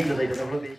into the